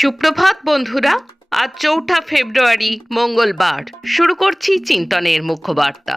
সুপ্রভাত বন্ধুরা, আজ চৌঠা ফেব্রুয়ারি, মঙ্গলবার। শুরু করছি চিন্তনের মুখ্যবার্তা।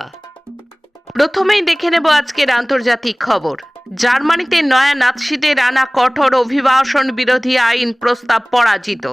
প্রথমেই দেখে নেব আজকের আন্তর্জাতিক খবর। জার্মানিতে নয়া নাৎসিদের আনা কঠোর অভিবাসন বিরোধী আইন প্রস্তাব পরাজিত।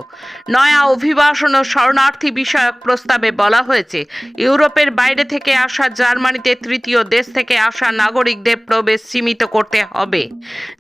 নয়া অভিবাসন ও শরণার্থী বিষয়ক প্রস্তাবে বলা হয়েছে, ইউরোপের বাইরে থেকে আসা জার্মানিতে তৃতীয় দেশ থেকে আসা নাগরিকদের প্রবেশ সীমিত করতে হবে।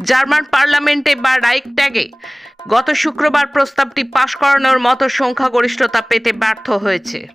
জার্মান পার্লামেন্টে বা রাইকট্যাগে গত শুক্রবার প্রস্তাবটি পাশ করানোর মতো সংখ্যাগরিষ্ঠতা পেতে ব্যর্থ হয়েছে।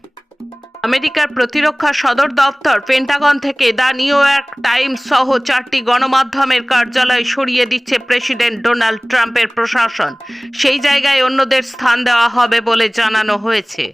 আমেরিকার প্রতিরক্ষা সদর দপ্তর পেন্টাগন থেকে দ্য নিউ ইয়র্ক টাইমস সহ চারটি গণমাধ্যমের কার্যালয় সরিয়ে দিচ্ছে প্রেসিডেন্ট ডোনাল্ড ট্রাম্পের প্রশাসন। সেই জায়গায় অন্যদের স্থান দেওয়া হবে বলে জানানো হয়েছে।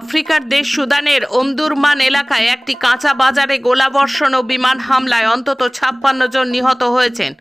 আফ্রিকার দেশ সুদানের অন্দুরমান এলাকায় একটি কাঁচা বাজারে গোলাবর্ষণ ও বিমান হামলায় অন্তত ছাপ্পান্ন জন নিহত হয়েছেন।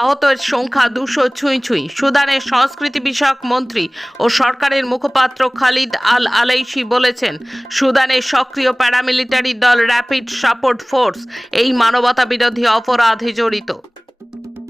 আহতের সংখ্যা দুশো ছুঁই ছুঁই। সুদানের সংস্কৃতি বিষয়ক মন্ত্রী ও সরকারের মুখপাত্র খালিদ আল আলাইশি বলেছেন, সুদানের সক্রিয় প্যারামিলিটারি দল র্যাপিড সাপোর্ট ফোর্স এই মানবতা বিরোধী অপরাধে জড়িত।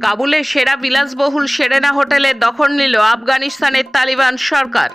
কাবুলের সেরা বিলাসবহুল সেরেনা হোটেলে দখল নিল আফগানিস্তানের তালিবান সরকার।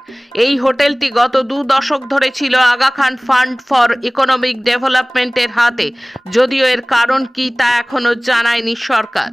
এই হোটেলটি গত দু দশক ধরে ছিল Aga Khan fund for economic ডেভেলপমেন্টের হাতে, যদিও এর কারণ কি তা এখনও জানায়নি সরকার।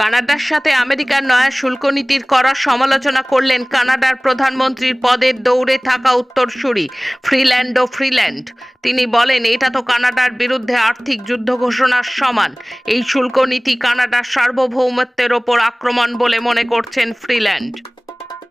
কানাডার সাথে আমেরিকার নয়া শুল্ক নীতির করার সমালোচনা করলেন কানাডার প্রধানমন্ত্রীর পদের দৌড়ে থাকা উত্তরসূরি ফ্রিল্যান্ড ও ফ্রিল্যান্ড। তিনি বলেন, এটা তো কানাডার বিরুদ্ধে আর্থিক যুদ্ধ ঘোষণার সমান। এই শুল্ক নীতি কানাডার সার্বভৌমত্বের ওপর আক্রমণ বলে মনে করছেন ফ্রিল্যান্ড।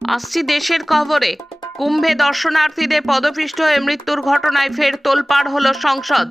আসছি দেশের খবরে। কুম্ভে দর্শনার্থীদের পদপিষ্ট হয়ে মৃত্যুর ঘটনায় ফের তোলপাড় হলো সংসদ।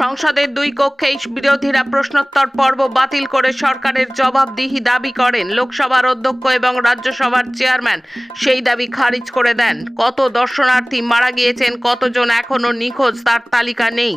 সংসদের দুই কক্ষেই বিরোধীরা প্রশ্নোত্তর পর্ব বাতিল করে সরকারের জবাবদিহি দাবি করেন লোকসভার অধ্যক্ষ এবং রাজ্যসভার চেয়ারম্যান। সেই দাবি খারিজ করে দেন। কত দর্শনার্থী মারা গিয়েছেন, কতজন এখনও নিখোঁজ তার তালিকা নেই।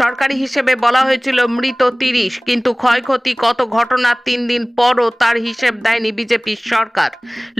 সরকারি হিসেবে বলা হয়েছিল মৃত তিরিশ, কিন্তু ক্ষয়ক্ষতি কত ঘটনার তিন দিন পরও তার হিসেব দেয়নি বিজেপির সরকার।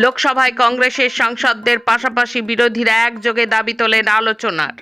লোকসভায় কংগ্রেসের সাংসদদের পাশাপাশি বিরোধীরা একযোগে দাবি তোলেন আলোচনার।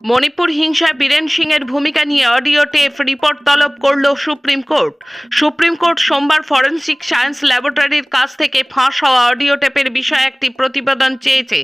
মণিপুর হিংসায় বীরেন সিং এর ভূমিকা নিয়ে অডিও টেপ রিপোর্ট তলব করল সুপ্রিম কোর্ট। সুপ্রিম কোর্ট সোমবার ফরেনসিক সায়েন্স ল্যাবরেটরির কাছ থেকে ফাঁস হওয়া অডিও টেপের বিষয়ে একটি প্রতিবেদন চেয়েছে,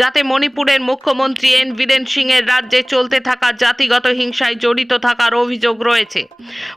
যাতে মণিপুরের মুখ্যমন্ত্রী এন বীরেন সিং এর রাজ্যে চলতে থাকা জাতিগত হিংসায় জড়িত থাকার অভিযোগ রয়েছে।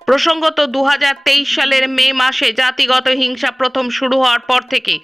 প্রসঙ্গত দু হাজার তেইশ সালের মে মাসে জাতিগত হিংসা প্রথম শুরু হওয়ার পর থেকে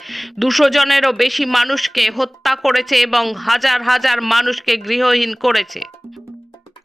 দুশো জনেরও বেশি মানুষকে হত্যা করেছে এবং হাজার হাজার মানুষকে গৃহহীন করেছে।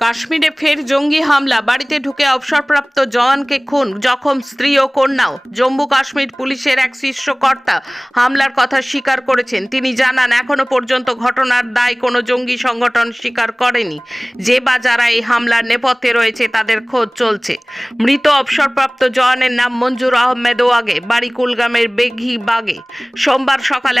কাশ্মীরে ফের জঙ্গি হামলা। বাড়িতে ঢুকে অবসরপ্রাপ্ত জওয়ানকে খুন, জখম স্ত্রী ও কন্যাও। জম্মু কাশ্মীর পুলিশের এক শীর্ষ কর্তা হামলার কথা স্বীকার করেছেন। তিনি জানান, এখনও পর্যন্ত ঘটনার দায় কোনো জঙ্গি সংগঠন স্বীকার করেনি। যে বা যারা এই হামলার নেপথ্যে রয়েছে, তাদের খোঁজ চলছে। মৃত অবসরপ্রাপ্ত জওয়ানের নাম মঞ্জুর আহমেদ ওয়াগে, বাড়ি কুলগামের বেঘি বাগে। সোমবার সকালে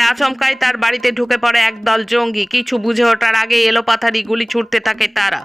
আচমকায় তার বাড়িতে ঢুকে পড়ে একদল জঙ্গি। কিছু বুঝে ওঠার আগে এলোপাথারি গুলি ছুটতে থাকে তারা।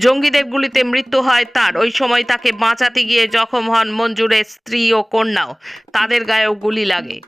জঙ্গিদের গুলিতে মৃত্যু হয় তার। ওই সময় তাকে বাঁচাতে গিয়ে জখম হন মঞ্জুরের স্ত্রী ও কন্যাও। তাদের গায়েও গুলি লাগে।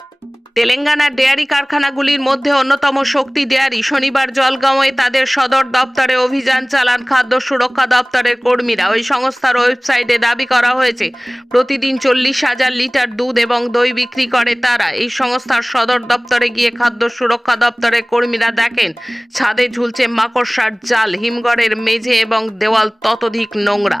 তেলেঙ্গানার ডেয়ারি কারখানাগুলির মধ্যে অন্যতম শক্তি ডেয়ারি শনিবার জলগাঁওয়ে তাদের সদর দপ্তরে অভিযান চালান খাদ্য সুরক্ষা দপ্তরের কর্মীরা। ওই সংস্থার ওয়েবসাইটে দাবি করা হয়েছে, প্রতিদিন চল্লিশ হাজার লিটার দুধ এবং দই বিক্রি করে তারা। এই সংস্থার সদর দপ্তরে গিয়ে খাদ্য সুরক্ষা দপ্তরের কর্মীরা দেখেন, ছাদে ঝুলছে মাকড়সার জাল, হিমঘরের মেঝে এবং দেওয়াল ততোধিক নোংরা।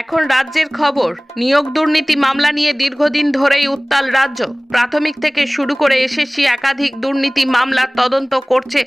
এখন রাজ্যের খবর, নিয়োগ দুর্নীতি মামলা নিয়ে দীর্ঘদিন ধরেই উত্তাল রাজ্য। প্রাথমিক থেকে শুরু করে এসএসসি একাধিক দুর্নীতি মামলার তদন্ত করছে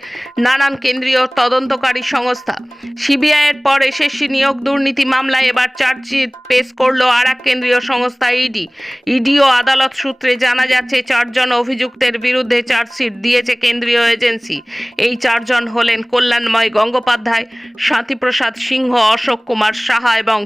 নানান কেন্দ্রীয় তদন্তকারী সংস্থা। সিবিআইয়ের পর এসএসসি নিয়োগ দুর্নীতি মামলায় এবার চার্জশিট পেশ করল আর এক কেন্দ্রীয় সংস্থা ইডি। ইডি ও আদালত সূত্রে জানা যাচ্ছে, চারজন অভিযুক্তের বিরুদ্ধে চার্জশিট দিয়েছে কেন্দ্রীয় এজেন্সি। এই চারজন হলেন কল্যাণময় গঙ্গোপাধ্যায়, শান্তিপ্রসাদ সিংহ, অশোক কুমার সাহা এবং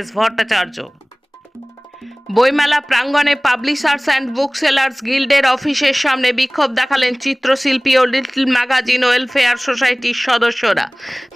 is for the charger বইমেলা প্রাঙ্গণে পাবলিশার্স অ্যান্ড বুক সেলার্স গিল্ডের অফিসের সামনে বিক্ষোভ দেখালেন চিত্রশিল্পী ও লিটল ম্যাগাজিন ওয়েলফেয়ার সোসাইটির সদস্যরা।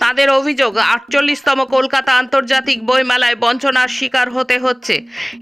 তাদের অভিযোগ, আটচল্লিশতম কলকাতা আন্তর্জাতিক বইমেলায় বঞ্চনার শিকার হতে হচ্ছে।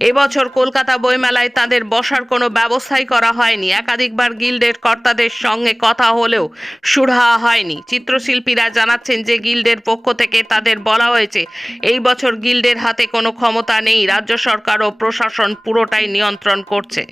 এবছর কলকাতা বইমেলায় তাদের বসার কোনো ব্যবস্থাই করা হয়নি। একাধিকবার গিল্ডের কর্তাদের সঙ্গে কথা হলেও সুরাহা হয়নি। চিত্রশিল্পীরা জানাচ্ছেন যে গিল্ডের পক্ষ থেকে তাদের বলা হয়েছে, এই বছর গিল্ডের হাতে কোনো ক্ষমতা নেই। রাজ্য সরকার ও প্রশাসন পুরোটাই নিয়ন্ত্রণ করছে।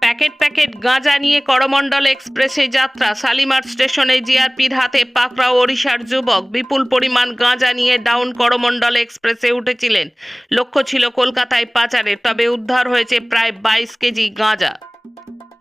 প্যাকেট প্যাকেট গাঁজা নিয়ে করমণ্ডল এক্সপ্রেসে যাত্রা, শালিমার স্টেশনে জিআরপির হাতে পাকড়াও ওড়িশার যুবক, বিপুল পরিমাণ গাঁজা নিয়ে ডাউন করমণ্ডল এক্সপ্রেসে উঠেছিলেন। লক্ষ্য ছিল কলকাতায় পাচারে তবে উদ্ধার হয়েছে প্রায় বাইশ কেজি গাঁজা।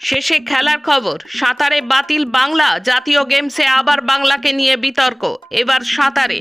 শেষে খেলার খবর, সাঁতারে বাতিল বাংলা, জাতীয় গেমসে আবার বাংলাকে নিয়ে বিতর্ক, এবার সাঁতারে।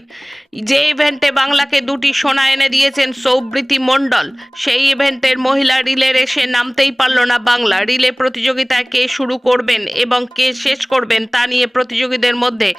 যে ইভেন্টে বাংলাকে দুটি সোনা এনে দিয়েছেন সৌবৃতি মণ্ডল, সেই ইভেন্টের মহিলা রিলে রেসে নামতেই পারল না বাংলা। রিলে প্রতিযোগিতায় কে শুরু করবেন এবং কে শেষ করবেন তা নিয়ে প্রতিযোগীদের মধ্যে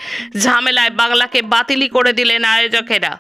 ঝামেলায় বাংলাকে বাতিলই করে দিলেন আয়োজকেরা।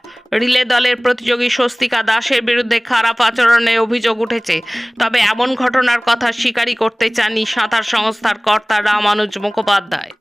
রিলে দলের প্রতিযোগী স্বস্তিকা দাসের বিরুদ্ধে খারাপ আচরণের অভিযোগ উঠেছে। তবে এমন ঘটনার কথা স্বীকারই করতে চাননি সাঁতার সংস্থার কর্তা রামানুজ মুখোপাধ্যায়।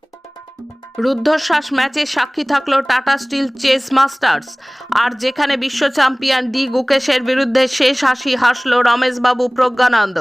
রুদ্ধশ্বাস ম্যাচে সাক্ষী থাকল টাটা স্টিল চেস মাস্টার্স। আর যেখানে বিশ্ব চ্যাম্পিয়ন ডি গুকেশের বিরুদ্ধে শেষ হাসি হাসল রমেশবাবু প্রজ্ঞানন্দ।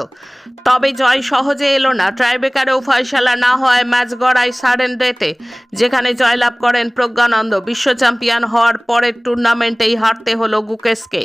তবে জয় সহজে এলো না। ট্রাইবেকারেও ফয়সালা না হয় ম্যাচ গড়ায় সাডেন ডেতে, যেখানে জয়লাভ করেন প্রজ্ঞানন্দ। বিশ্ব চ্যাম্পিয়ন হওয়ার পরের টুর্নামেন্টেই হারতে হলো গুকেশকে।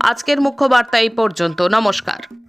আজকের মুখ্য বার্তা এই পর্যন্ত। নমস্কার।